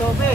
ตัวเพ่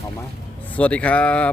เอามาสวัสดีครับ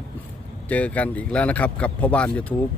เจอกันอีกแล้วนะครับ กับพ่อบ้าน YouTube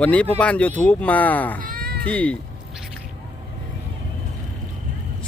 วันนี้พ่อบ้าน YouTube มาที่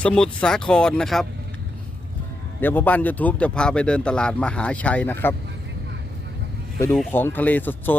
สมุทรสาครนะครับ เดี๋ยวพ่อบ้าน YouTube จะพาไปเดินตลาดมหาชัยนะครับ ไปดูของทะเลสดนู่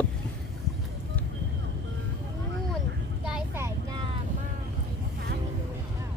นใจแสนงามมากเลยนะคะไปดูค่ะ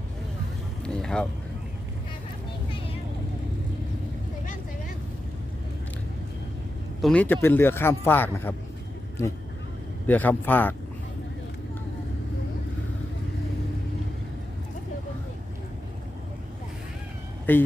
ๆนี่ครับ ตรงนี้จะเป็นเรือข้ามฟากนะครับ นี่ เรือข้ามฟาก ไอ้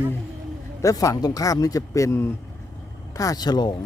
และฝั่งตรงข้ามนี่จะเป็นท่าฉลอง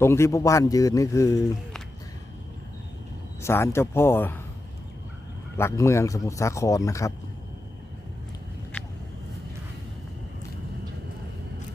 ตรงที่พ่อบ้านยืนนี่คือศาลเจ้าพ่อหลักเมืองสมุทรสาครนะครับ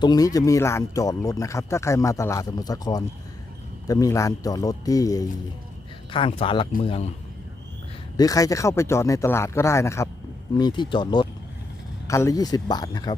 ตรงนี้จะมีลานจอดรถนะครับ ถ้าใครมาตลาดสมุทรสาคร จะมีลานจอดรถที่ข้างศาลหลักเมือง หรือใครจะเข้าไปจอดในตลาดก็ได้นะครับ มีที่จอดรถคันละ 20 บาทนะครับ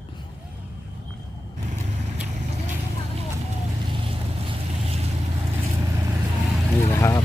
นี่นะครับ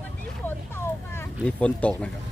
วันนี้ฝนตกอะ นี่ฝนตกนะครับ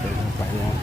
เดินไปแล้ว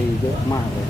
ปลาทะเลเยอะมากเลย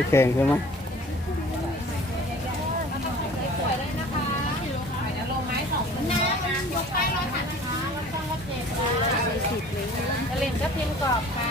หอยแครงใช่ไหมกระเหล่นก็เพียงกรอบค่ะ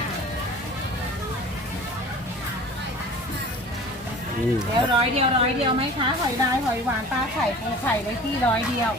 นี่คเดี๋ยรัวบร้อยเดียวร้อยเดียวไหมคะ หอยลายหอยหวานปลาไข่ปูไข่ไว้ที่ร้อยเดียว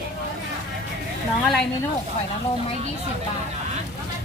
น้องอะไรนี่ลูกหอยนางรมไหมยี่สิบบาทฝั่งนู้นก็มี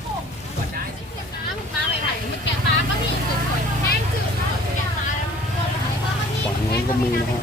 นะฮะปลามันอร่อย ฝั่งนู้นก็มีนะฮะ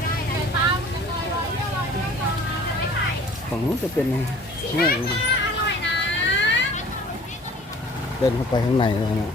ฝั่งนู้นจะเป็นไม่เดินเข้าไปข้างในแล้นะ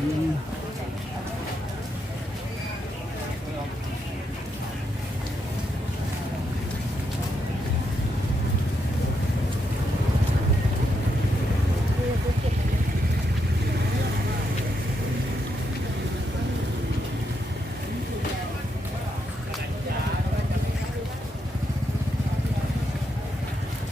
อืม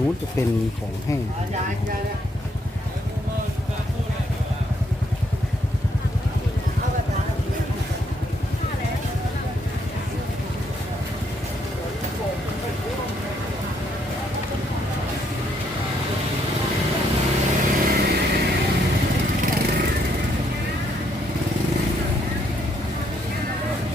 นู้นจะเป็นของแห้ง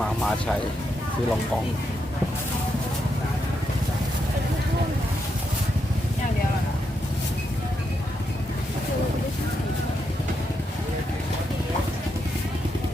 มามาใช้คือลองกององ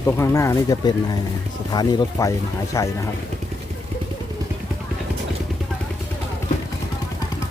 ตรงข้างหน้านี่จะเป็นไอ้สถานีรถไฟมหาชัยนะครับ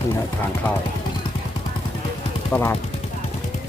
นี่นะทางเข้าตลาด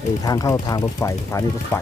ไอ้ทางเข้าทางรถไฟสถานีรถไฟ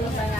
了。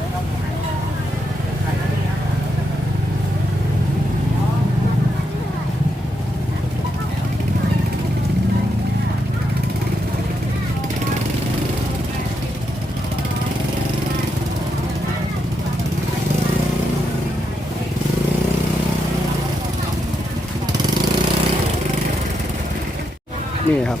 นี่ครับ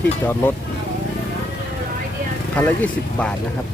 ที่จอดรถคันละยี่สิบบาทนะครับ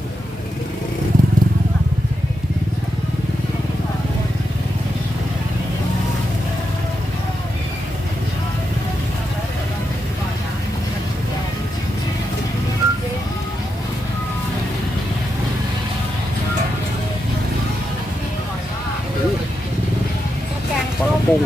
ปลากระพง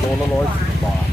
โลละร้อยสิบบาท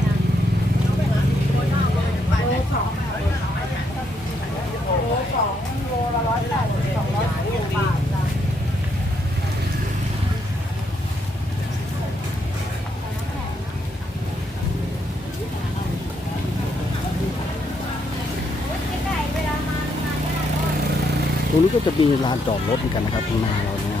รงนี้ก็จะมีลานจอดรถเหมือนกันนะครับข้างหน้าเราเนี่ย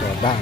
จอดได้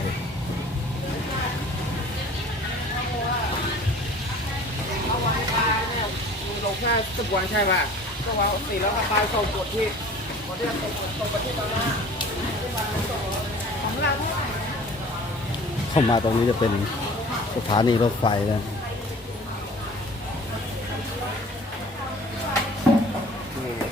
ลงแค่สิบวันใช่ป่ะก็ว่าสี่แล้วก็ไปส่งกดที่วันที่ส่งส่งไปที่ตอนหน้าเข้ามาตรงนี้จะเป็นสถานีรถไฟนะ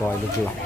ซอยลึกหลัก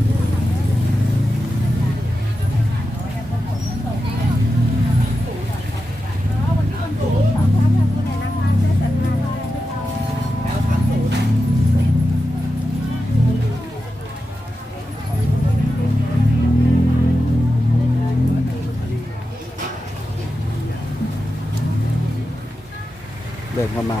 ดินเข้ามา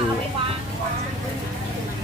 ดูปล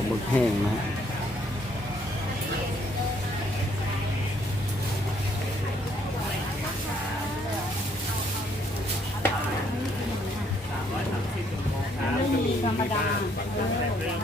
าหมึกแห้งนะธรรมดา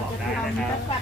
บอกได้นะครับ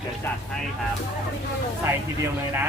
เดี๋ยวจัดให้ครับ ใส่ทีเดียวเลยนะ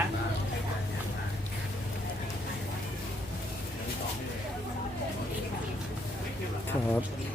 ครับ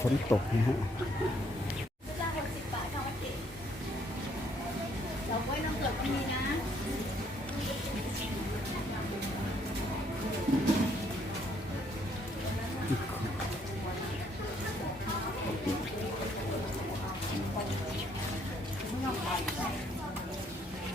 ฝนตกนะฮะเราไว้ต้องเกิดมีนะ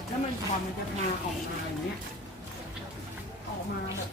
แล้วมันพอมันจะพาออกมาอย่างเงี้ย ออกมาแบบ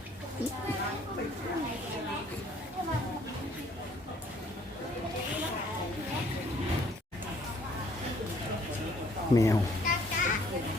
แมวกากะ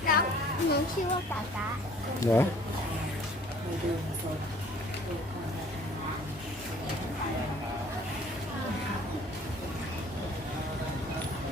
น้องน้องชื่อว่ากากะเหรอ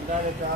ไป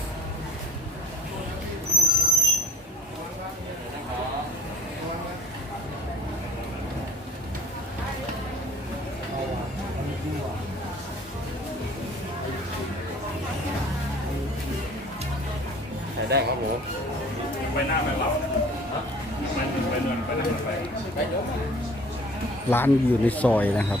ร้านอยู่ในซอยนะครับ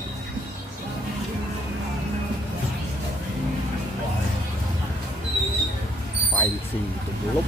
ไฟสี่เป็นลบ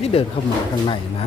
นี่เดินเข้ามาข้างในนะ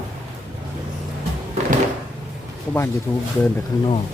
เข้าบ้านยูทูบเดินไปข้างนอก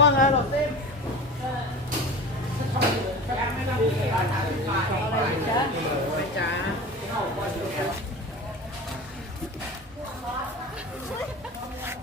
ว่าไงหรอเต้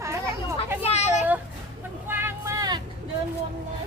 อะไรอยู่พัทยาเลย มันกว้างมาก เดินวนเลย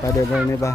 ไปเดินไปนี่ไป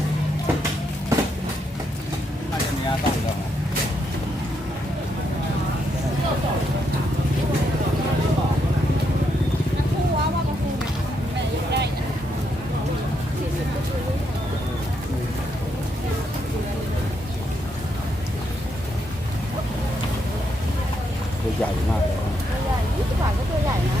ตัวใหญ่มากเลยตัวใหญ่ยี่สิบบาทก็ตัวใหญ่นะ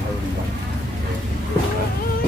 เอาดีกว่าโอเค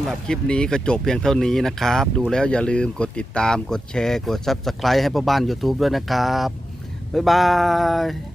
ำหรับค ลิปนี้ก็จบเพียงเท่านี้นะครับ ดูแล้วอย่าลืมกดติดตามกดแชร์ กด Subscribe ให้พ่อบ้าน YouTube ด้วยนะครับ บ๊ายบาย